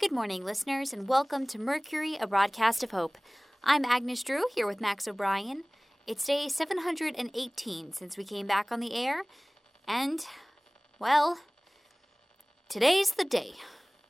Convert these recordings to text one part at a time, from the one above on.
Good morning, listeners, and welcome to Mercury, a broadcast of hope. I'm Agnes Drew here with Max O'Brien. It's day 718 since we came back on the air, and, well, today's the day.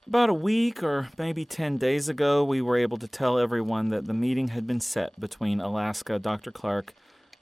About a week or maybe 10 days ago, we were able to tell everyone that the meeting had been set between Alaska, Dr. Clark,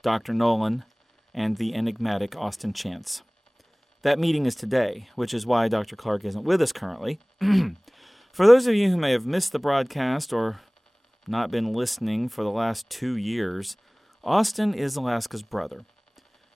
Dr. Nolan, and the enigmatic Austin Chance. That meeting is today, which is why Dr. Clark isn't with us currently. for those of you who may have missed the broadcast or not been listening for the last two years, Austin is Alaska's brother.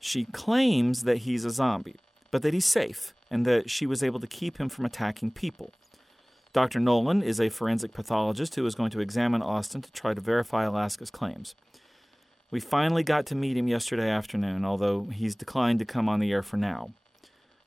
She claims that he's a zombie, but that he's safe and that she was able to keep him from attacking people. Dr. Nolan is a forensic pathologist who is going to examine Austin to try to verify Alaska's claims. We finally got to meet him yesterday afternoon, although he's declined to come on the air for now.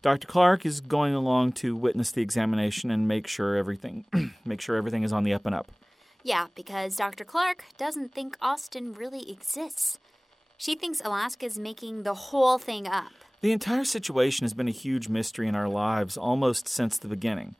Dr. Clark is going along to witness the examination and make sure everything make sure everything is on the up and up. Yeah, because Dr. Clark doesn't think Austin really exists. She thinks Alaska is making the whole thing up. The entire situation has been a huge mystery in our lives almost since the beginning.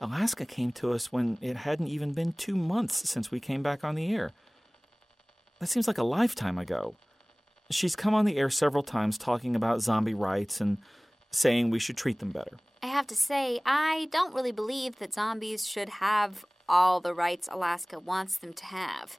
Alaska came to us when it hadn't even been two months since we came back on the air. That seems like a lifetime ago. She's come on the air several times talking about zombie rights and saying we should treat them better. I have to say, I don't really believe that zombies should have all the rights Alaska wants them to have.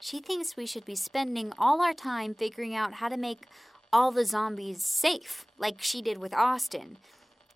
She thinks we should be spending all our time figuring out how to make all the zombies safe, like she did with Austin.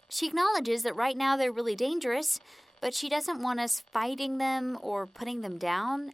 She acknowledges that right now they're really dangerous, but she doesn't want us fighting them or putting them down.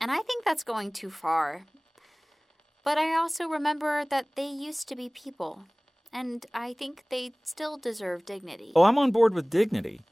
And I think that's going too far. But I also remember that they used to be people, and I think they still deserve dignity. Oh, I'm on board with dignity.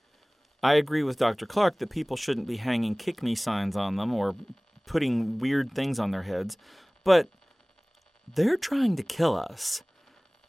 I agree with Dr. Clark that people shouldn't be hanging kick me signs on them or putting weird things on their heads, but they're trying to kill us.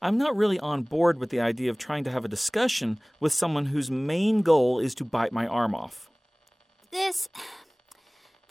I'm not really on board with the idea of trying to have a discussion with someone whose main goal is to bite my arm off. This.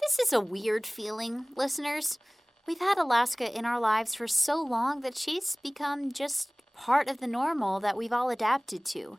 This is a weird feeling, listeners. We've had Alaska in our lives for so long that she's become just part of the normal that we've all adapted to.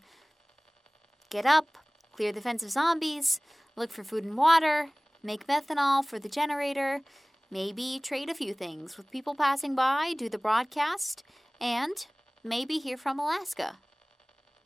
Get up, clear the fence of zombies, look for food and water, make methanol for the generator, maybe trade a few things with people passing by, do the broadcast, and maybe hear from Alaska.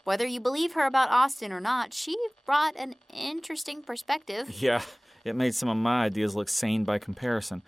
Whether you believe her about Austin or not, she brought an interesting perspective. Yeah, it made some of my ideas look sane by comparison.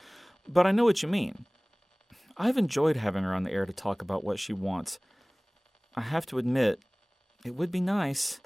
But I know what you mean. I've enjoyed having her on the air to talk about what she wants. I have to admit, it would be nice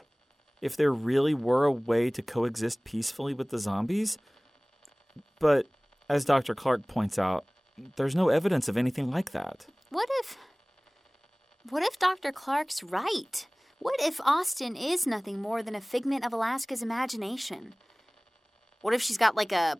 if there really were a way to coexist peacefully with the zombies. But as Dr. Clark points out, there's no evidence of anything like that. What if. What if Dr. Clark's right? What if Austin is nothing more than a figment of Alaska's imagination? What if she's got like a.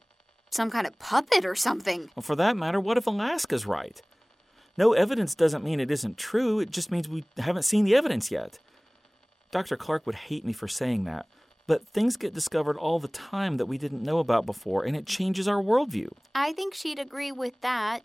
some kind of puppet or something? Well, for that matter, what if Alaska's right? No evidence doesn't mean it isn't true, it just means we haven't seen the evidence yet. Dr. Clark would hate me for saying that, but things get discovered all the time that we didn't know about before, and it changes our worldview. I think she'd agree with that.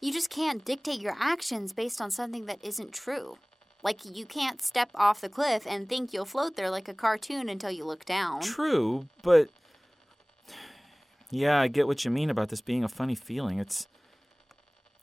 You just can't dictate your actions based on something that isn't true. Like, you can't step off the cliff and think you'll float there like a cartoon until you look down. True, but. Yeah, I get what you mean about this being a funny feeling. It's.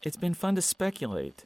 It's been fun to speculate.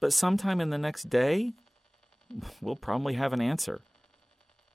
But sometime in the next day, we'll probably have an answer.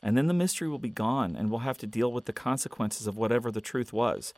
And then the mystery will be gone, and we'll have to deal with the consequences of whatever the truth was.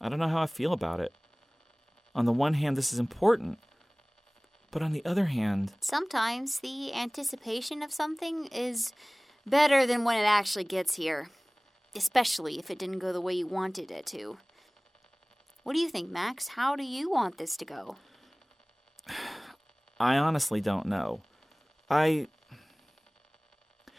I don't know how I feel about it. On the one hand, this is important. But on the other hand, Sometimes the anticipation of something is better than when it actually gets here, especially if it didn't go the way you wanted it to. What do you think, Max? How do you want this to go? I honestly don't know. I.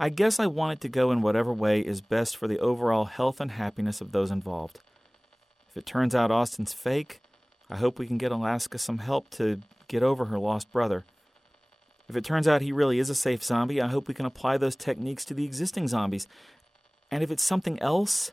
I guess I want it to go in whatever way is best for the overall health and happiness of those involved. If it turns out Austin's fake, I hope we can get Alaska some help to get over her lost brother. If it turns out he really is a safe zombie, I hope we can apply those techniques to the existing zombies. And if it's something else,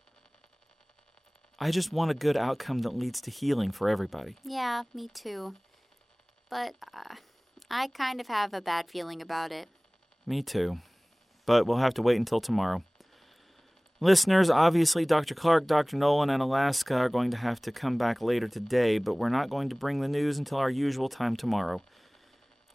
I just want a good outcome that leads to healing for everybody. Yeah, me too. But uh, I kind of have a bad feeling about it. Me too. But we'll have to wait until tomorrow. Listeners, obviously, Dr. Clark, Dr. Nolan, and Alaska are going to have to come back later today, but we're not going to bring the news until our usual time tomorrow.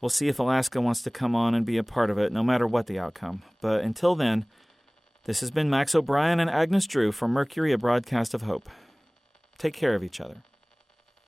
We'll see if Alaska wants to come on and be a part of it, no matter what the outcome. But until then, this has been Max O'Brien and Agnes Drew from Mercury, a broadcast of hope. Take care of each other.